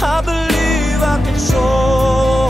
I believe I can soar.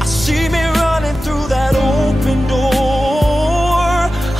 I see me running through that open door.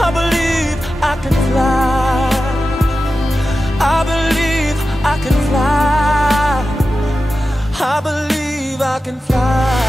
I believe I can fly. I believe I can fly. I believe I can fly.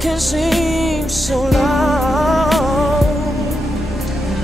Can seem so loud.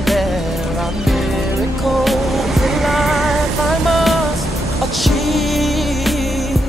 There are miracles in life I must achieve.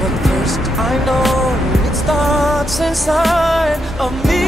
But first, I know it starts inside of me.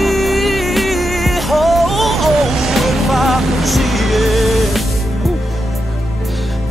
Oh, oh, if I can see it,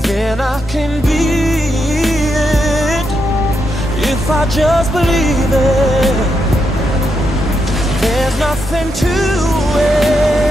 then I can be just believe it. There's nothing to it.